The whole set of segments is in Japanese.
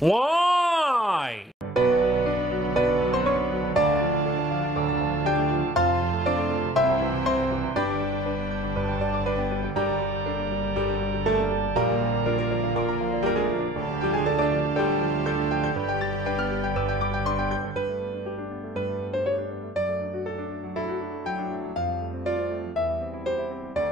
One.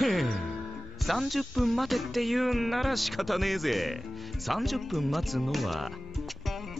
30分待てって言うんなら仕方ねえぜ。30分待つのは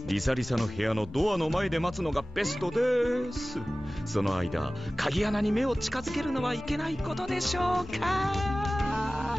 リサリサの部屋のドアの前で待つのがベストです。その間鍵穴に目を近づけるのはいけないことでしょうか。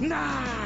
なあ